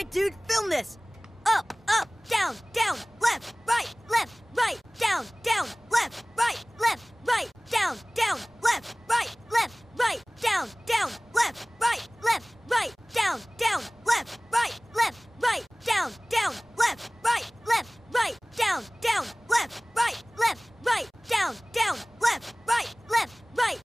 right, dude, film this. Up, up, down, down, left, right, left, right, down, down, left, right, left, right, down, down, left, right, left, right, down, down, left, right, left, right, down, down, left, right, left, right, down, down, left, right, left, right, down, down, left, right, left, right, down, down, left, right, left, right,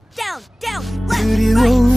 down, down, left, right.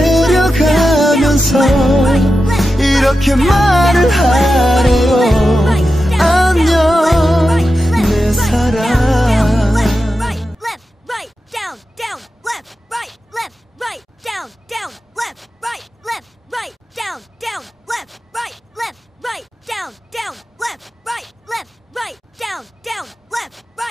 내려가면서 이렇게 말을 하래요 안녕 내 사랑 Down, down, left, right, left, right, down, down.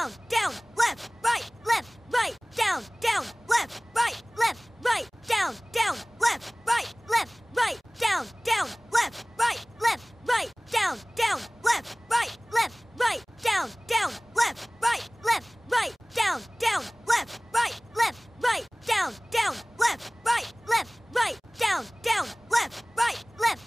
down, down, left, right, left, right, down, down, left, right, left, right, down, down, left, right, left, right, down, down, left, right, left, right, down, down, left, right, left, right, down, down, left, right, left, right, down, down, left, right, left, right, down, down, left, right, left, right, down, down, left, right, left,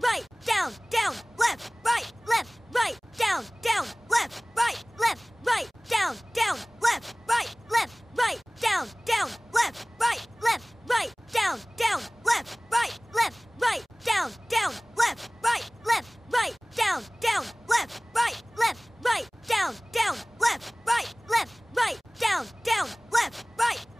right, down, down, left, right, left, right, down, down, left, right, left, right, down, down, left, right, left, right, down, down, left, right, left, right, down, down, left, right, left, right, down, down, left, right, left, right, down, down,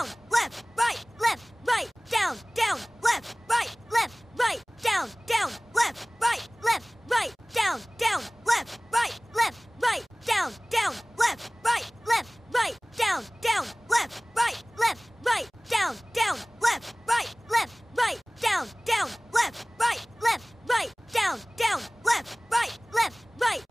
down, left, right, left, right, down, down, left, right, left, right, down, down, left, right, left, right, down, down, left, right, left, right, down, down, left, right, left, right, down, down, left, right, left, right, down, down, left, right, left, right, down, down, left, right, left, right, down, down, left, right, left, right,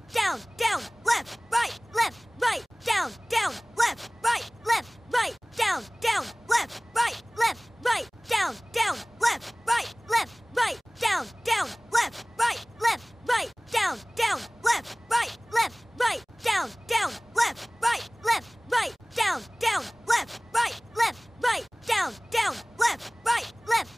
down, down, left, right, left, right, down, down, left, right, left, right, down, down, left, right, left, right, down, down, left, right, left, right, down, down, left, right, left, right, down, down, left, right, left, right, down, down, left, right, left, right, down, down, left, right, left, right, down, down, left, right, left,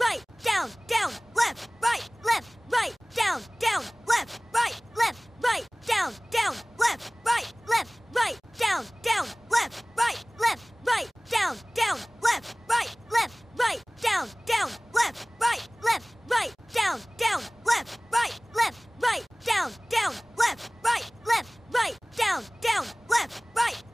right, down, down, left, right, left, right, down, down, left, right, left, right, down, down, left, right, left, right, down, down,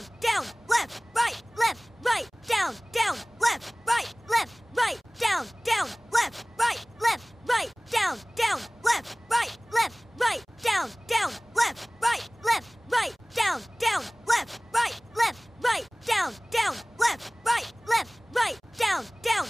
down, down, left, right, left, right, down, down, left, right, left, right, down, down, left, right, left, right, down, down, left, right, left, right, down, down, left, right, left, right, down, down, left, right, left, right, down, down, left, right, left, right, down, down,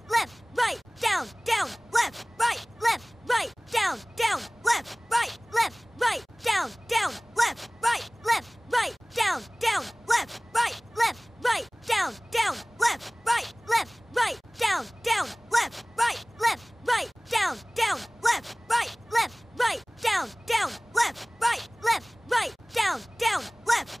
down, left,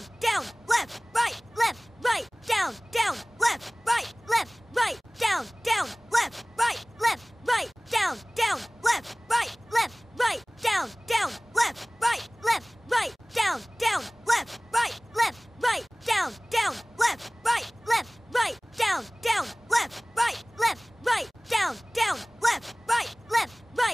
down, down,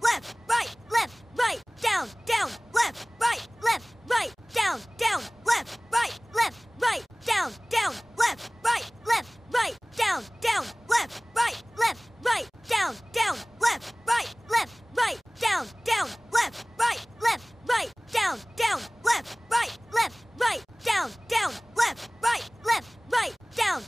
left, right, left, right, down, down, left, right, left, right, down, down, left, right, left, right, down, down, left, right, left, right, down, down, left, right, left, right, down, down, left, right, left, right, down, down, left, right, left, right, down, down, left, right, left, right, down, down, left, right, left, right, down,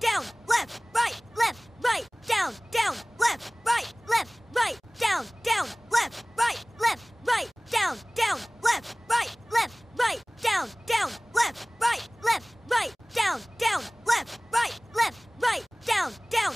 down, left, right, left, right, down, down, left, right, left, right, down, down, left, right, left, right, down, down, left, right, left, right, down, down, left, right, left, right, down, down, left, right, left, right, down, down,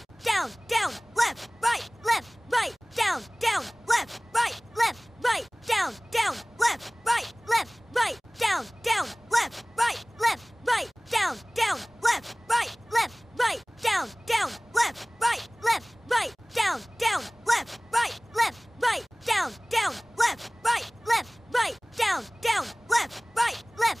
down, down, left, right, left, right, down, down, left, right, left, right, down, down, left, right, left, right, down, down, left, right, left, right, down, down, left, right, left, right, down, down, left, right, left, right, down, down, left, right, left, right, down, down, left, right, left, right, down, down, left, right, left,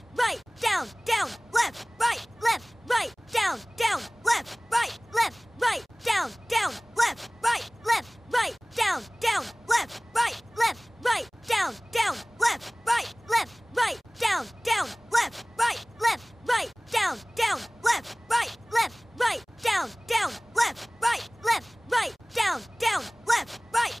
right, down, down, left, right, left, right, down, down, left, right, left, right, down, down, left, right, left, right, down, down, left, right, left, right, down, down, left, right, left, right, down, down, left, right, left, right, down, down, left, right, left, right, down, down, left, right, left, right, down, down, left, right,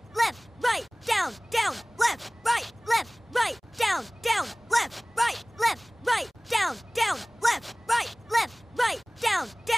left, right, down, down, left, right, left, right, down, down, left, right, left, right, down, down, left, right, left, right, down, down,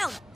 down,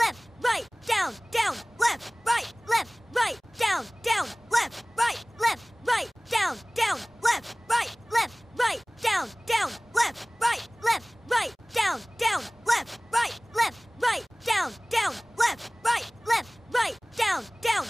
left, right, down, down, left, right, left, right, down, down, left, right, left, right, down, down, left, right, left, right, down, down, left, right, left, right, down, down, left, right, left, right, down, down, left, right, left, right, down, down,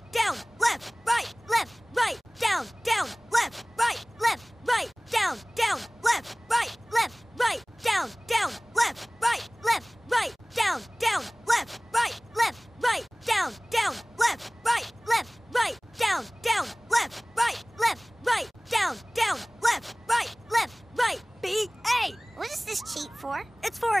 down, left, right, left, right, down, down, left, right, left, right, down, down, left, right, left, right, down, down, left, right, left, right, down, down, left, right, left, right, down, down, left, right, left, right. B A. What is this cheat for? It's for